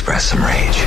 express some rage.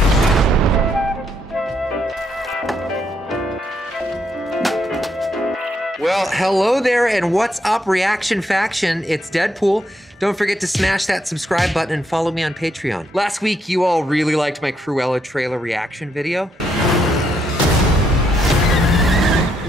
Well, hello there, and what's up, Reaction Faction? It's Deadpool. Don't forget to smash that subscribe button and follow me on Patreon. Last week, you all really liked my Cruella trailer reaction video.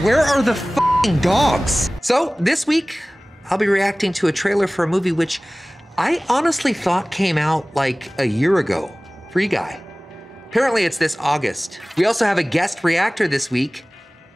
Where are the dogs? So, this week, I'll be reacting to a trailer for a movie which I honestly thought came out like a year ago. Free Guy. Apparently, it's this August. We also have a guest reactor this week.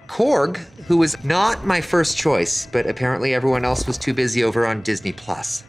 Korg, who was not my first choice, but apparently everyone else was too busy over on Disney Plus.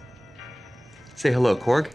Say hello, Korg.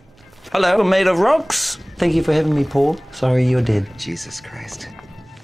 Hello, I'm made of rocks. Thank you for having me, Paul. Sorry you're dead. Jesus Christ.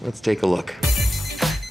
Let's take a look.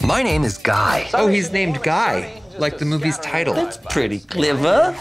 My name is Guy. Oh, he's named Guy, like the movie's title. That's pretty clever.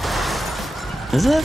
Is it?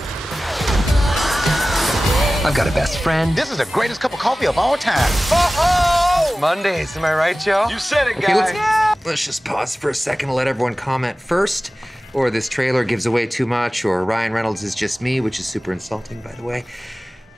I've got a best friend. This is the greatest cup of coffee of all time. Oh, Mondays, am I right, Joe? You said it, Okay, guys. let's, let's just pause for a second and let everyone comment first, or this trailer gives away too much, or Ryan Reynolds is just me, which is super insulting, by the way.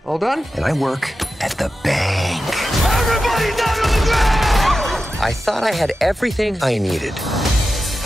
All done? And I work at the bank. Everybody down on the ground! I thought I had everything I needed.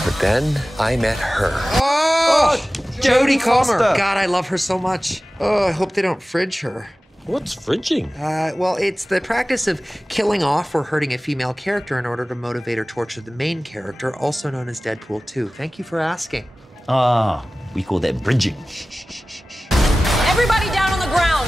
But then I met her. Oh, oh Jodie Jodie Comer. God, I love her so much. Oh, I hope they don't fridge her. What's fridging? Uh, well, it's the practice of killing off or hurting a female character in order to motivate or torture the main character, also known as Deadpool 2. Thank you for asking. Ah, we call that bridging. Everybody down on the ground.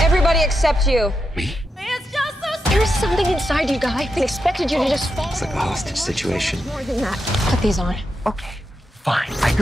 Everybody except you. Me? There is something inside you, Guy. I expected you to just fall. It's like a hostage situation. More than that. Put these on. Okay, fine. I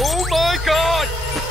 Oh my God!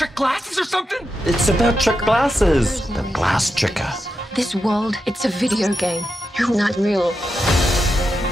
What are these trick glasses or something? It's about trick glasses. The glass tricker. This world, it's a video game. You're not real.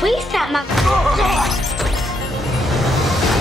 We set my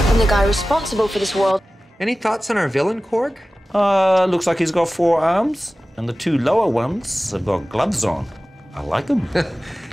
I'm the guy responsible for this world. Any thoughts on our villain, Korg? Uh, looks like he's got four arms, and the two lower ones have got gloves on. I like them.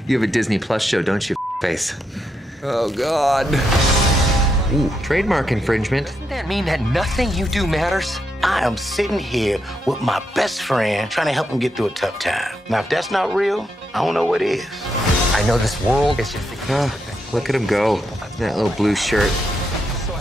You have a Disney Plus show, don't you, face? Oh, God. Ooh, trademark infringement. Doesn't that mean that nothing you do matters? I am sitting here with my best friend trying to help him get through a tough time. Now, if that's not real, I don't know what is. I know this world is just a Ah, look at him go. That little blue shirt.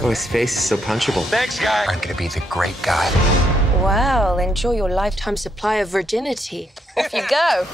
Oh, his face is so punchable. Thanks, guy. I'm gonna be the great guy. Well, enjoy your lifetime supply of virginity. Off you go.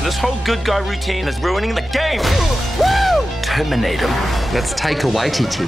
this whole good guy routine is ruining the game. Woo! Terminate him. That's Taika Waititi.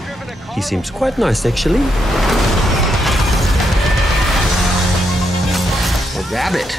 He seems quite nice, actually. Rabbit.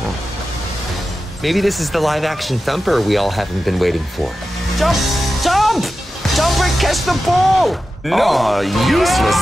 Oh. Maybe this is the live action thumper we all haven't been waiting for. Jump! Jump! Jump and catch the ball! No! Oh, useless.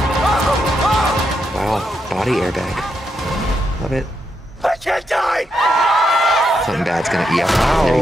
Wow, body airbag. Love it. I can't die! Something bad's gonna yeah. There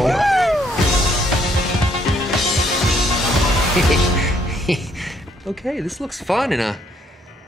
you go. okay, this looks fun in a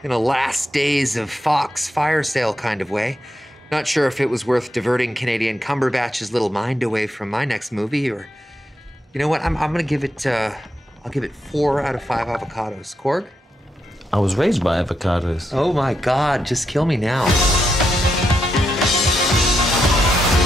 in a last days of Fox fire sale kind of way. Not sure if it was worth diverting Canadian Cumberbatch's little mind away from my next movie, or you know what? I'm I'm gonna give it uh, I'll give it four out of five avocados. Korg? I was raised by avocados. Oh my God! Just kill me now.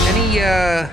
Any uh,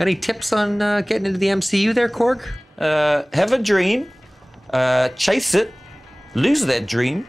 any tips on uh, getting into the MCU there, Korg? Uh, have a dream, uh, chase it, lose that dream,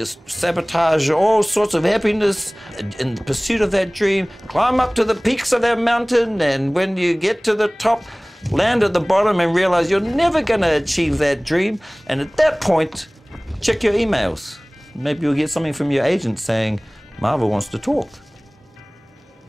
just sabotage all sorts of happiness in pursuit of that dream, climb up to the peaks of that mountain, and when you get to the top, land at the bottom and realize you're never going to achieve that dream. And at that point, check your emails. Maybe you'll get something from your agent saying, Marvel wants to talk.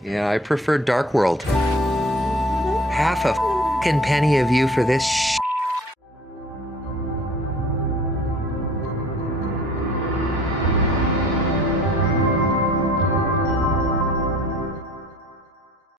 Yeah, I prefer Dark World. Half a penny of you for this.